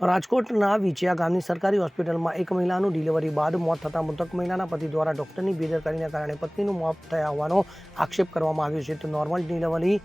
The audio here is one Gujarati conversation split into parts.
રાજકોટના વિજયા ગામની સરકારી હોસ્પિટલમાં એક મહિલાનું ડિલિવરી બાદ મોત થતાં મૃતક મહિલાના પતિ દ્વારા ડોક્ટરની બેદરકારીના કારણે પત્નીનું મોત થયા હોવાનો આક્ષેપ કરવામાં આવ્યો છે. તો નોર્મલ ડિલિવરી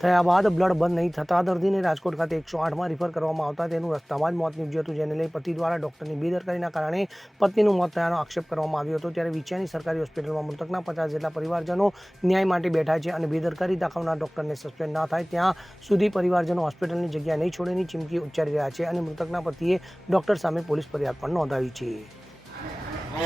થયા બાદ બ્લડ બંધ નહીં થતાં દર્દીને રાજકોટ ખાતે એકસો આઠમાં રિફર કરવામાં આવતા તેનું રસ્તામાં જ મોત નીપજ્યું હતું જેને લઈ પતિ દ્વારા ડૉક્ટરની બેદરકારીના કારણે પત્નીનું મોત થયાનો આક્ષેપ કરવામાં આવ્યો હતો. ત્યારે વિછિયાની સરકારી હોસ્પિટલમાં મૃતકના પચાસ જેટલા પરિવારજનો ન્યાય માટે બેઠા છે અને બેદરકારી દાખવનાર ડૉક્ટરને સસ્પેન્ડ ના થાય ત્યાં સુધી પરિવારજનો હોસ્પિટલની જગ્યા નહીં છોડેની ચીમકી ઉચ્ચારી રહ્યા છે અને મૃતકના પતિએ ડૉક્ટર સામે પોલીસ ફરિયાદ પણ નોંધાવી છે.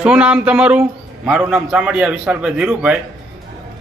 શું નામ તમારું? મારું નામ ચામડિયા વિશાલભાઈ ધીરુભાઈ.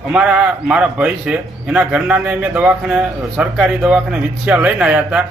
અમારા, મારા ભાઈ છે, એના ઘરનાને મેં દવાખાને, સરકારી દવાખાને વિછ્યા લઈને આવ્યા હતા.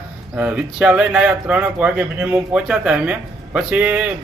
વિછ્યા લઈને આવ્યા ત્રણેક વાગે મિનિમમ પહોંચ્યા હતા અમે પછી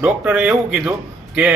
ડૉક્ટરે એવું કીધું કે,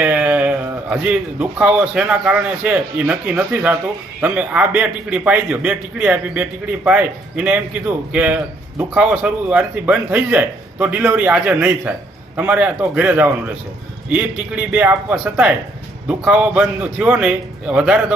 હજી દુખાવો શેના કારણે છે? એ નક્કી નથી થતું. તમે આ બે ટીકડી પાઈ દો બે ટીકડી આપી, બે ટીકડી પાઈ. એને એમ કીધું કે, દુખાવો શરૂ આનાથી બંધ થઈ જાય, તો ડિલિવરી આજે નહીં થાય. તમારે તો ઘરે જવાનું રહેશે. એ ટીકડી બે આપવા છતાંય દુખાવો બંધ થયો નહીં વધારે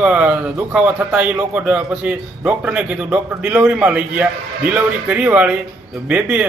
દુખાવો થતાં એ લોકો પછી ડૉક્ટરને કીધું, ડૉક્ટર ડિલિવરીમાં લઈ ગયા. ડિલિવરી કરી વાળી, બેબી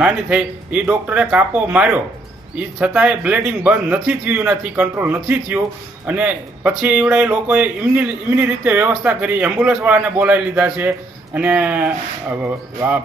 નાની થઈ, એ ડૉક્ટરે કાપો માર્યો. એ છતાંય બ્લેડિંગ બંધ નથી થયું, એનાથી કંટ્રોલ નથી થયું. અને પછી એવડા એ લોકોએ એમની એમની રીતે વ્યવસ્થા કરી એમ્બ્યુલન્સવાળાને બોલાવી લીધા છે અને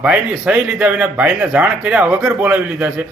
ભાઈની સહી લીધા વિના ભાઈને જાણ કર્યા વગર બોલાવી લીધા છે.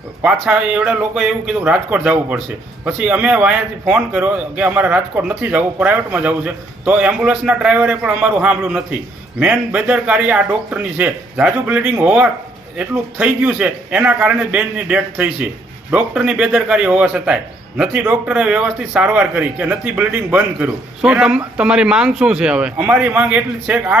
પાછા એવડા લોકોએ એવું કીધું, રાજકોટ જવું પડશે. પછી અમે અહીંયાથી ફોન કર્યો કે અમારે રાજકોટ નથી જવું, પ્રાઇવેટમાં જવું છે. તો એમ્બ્યુલન્સના ડ્રાઈવરે પણ અમારું સાંભળ્યું નથી. મેન બેદરકારી આ ડૉક્ટરની છે. જાજુ બ્લીડિંગ હોવા એટલું થઈ ગયું છે. એના કારણે બેનની ડેથ થઈ છે. ડૉક્ટરની બેદરકારી હોવા છતાંય નથી ડૉક્ટરે વ્યવસ્થિત સારવાર કરી કે નથી બ્લીડિંગ બંધ કર્યું. શું તમ- તમારી માંગ શું છે હવે? અમારી માંગ એટલી છે કે આ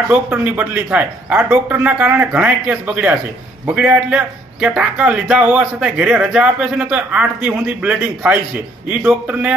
ડોક્ટરની બદલી થાય. આ ડોક્ટરના કારણે ઘણા કેસ બગડ્યા છે. બગડ્યા એટલે કે ટાંકા લીધા હોવા છતાંય ઘરે રજા આપે છે ને તો આઠથી સુધી બ્લીડિંગ થાય છે. એ ડૉક્ટરને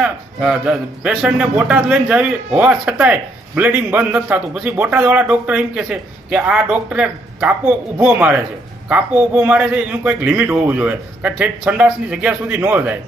પેશન્ટને બોટાદ લઈને જાવી હોવા છતાંય બ્લીડિંગ બંધ નથી થતું. પછી બોટાદવાળા ડૉક્ટર એમ કહે છે કે આ ડૉક્ટરે કાપો ઊભો મારે છે. કાપો ઊભો મારે છે એનું કંઈક લિમિટ હોવું જોઈએ. કે ઠેઠ સંડાસની જગ્યા સુધી ન જાય.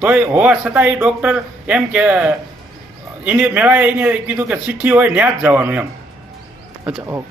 તોય હોવા છતાં એ ડૉક્ટર એમ કે એની મેળાએ એને કીધું કે ચિઠ્ઠી હોય ત્યાં જ જવાનું એમ. અચ્છા ઓકે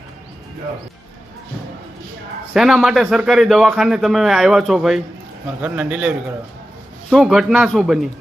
શેના માટે સરકારી દવાખાને તમે આવ્યા છો ભાઈ? મારા ઘરને ડિલિવરી કરવા. શું ઘટના શું બની?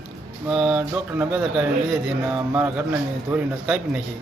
ડૉક્ટરને બેદરકારી લીધી હતી અને મારા ઘરનાની ધોરીને કાપી નાખી.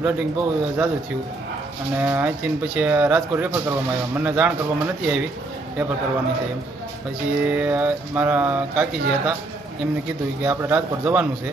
બ્લડિંગ બહુ ઝાઝું થયું. અને અહીંથી પછી રાજકોટ રેફર કરવામાં આવ્યા. મને જાણ કરવામાં નથી આવી. રેફર કરવાની છે એમ. પછી મારા કાકીજી હતા. એમને કીધું કે આપણે રાજકોટ જવાનું છે.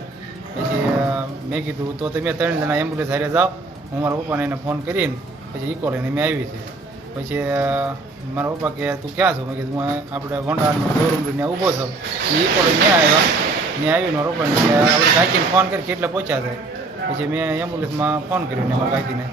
પછી મેં કીધું, તો તમે ત્રણ જણા એમ્બ્યુલન્સ હારે જાઓ. હું મારા પપ્પાને એને ફોન કરીને પછી ઈકો લઈને મેં આવી છે. પછી મારા પપ્પા કે, તું ક્યાં છો? મેં કીધું, હું આપણે વોંડાનો શોરૂમ લઈને ઊભો છું. એ ઈકો લઈને આવ્યા. મેં આવીને મારા પપ્પાને આપણે કાકીને ફોન કરી કેટલે પહોંચ્યા છે? પછી મેં એમ્બ્યુલન્સમાં ફોન કર્યો ને મારા કાકીને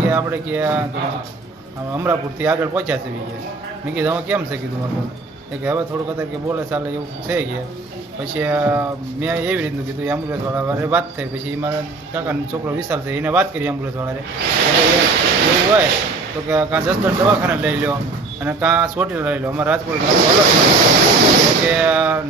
કે આપણે કે અમરાપુરથી આગળ પહોંચ્યા છે? કે મેં કીધું હવે કેમ છે? કીધું મારું. એ કે હવે થોડુંક અત્યારે કે બોલે ચાલે એવું છે કે. પછી મેં એવી રીતનું કીધું એમ્બ્યુલન્સવાળા વાળે વાત થઈ. પછી મારા કાકાનો છોકરો વિશાલ છે, એને વાત કરી એમ્બ્યુલન્સવાળાને એવું હોય તો કે કાં જસદણ દવાખાને લઈ લો અને કાં સોટી લઈ લો અમારે રાજકોટ અલગ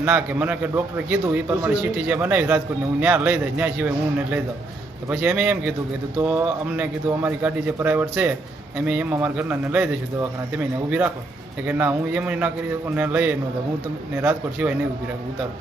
ના કે મને કે ડૉક્ટરે કીધું એ પ્રમાણે સીટી જે બનાવી રાજકોટની હું ત્યાં લઈ દઈશ ત્યાં સિવાય હું ને લઈ દઉં. તો પછી અમે એમ કીધું કીધું તો અમને કીધું અમારી ગાડી જે પ્રાઇવેટ છે એમ એમ અમારા ઘરનાને લઈ દઈશું દવાખાના તમે એને ઊભી રાખો. કે ના હું એમ ના કરી શકું ને લઈ ન હું તમને રાજકોટ સિવાય નહીં ઊભી રાખું ઉતારું.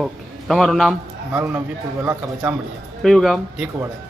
ઓકે. તમારું નામ? મારું નામ વિપુલભાઈ લાખાભાઈ ચામડિયા. કયું ગામ? ઢીકવાડા.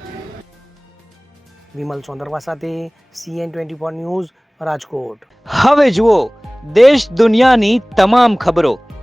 વિમલ સોંદરવા સાથે CN twenty four news Rajkot. હવે જુઓ દેશ દુનિયાની તમામ ખબરો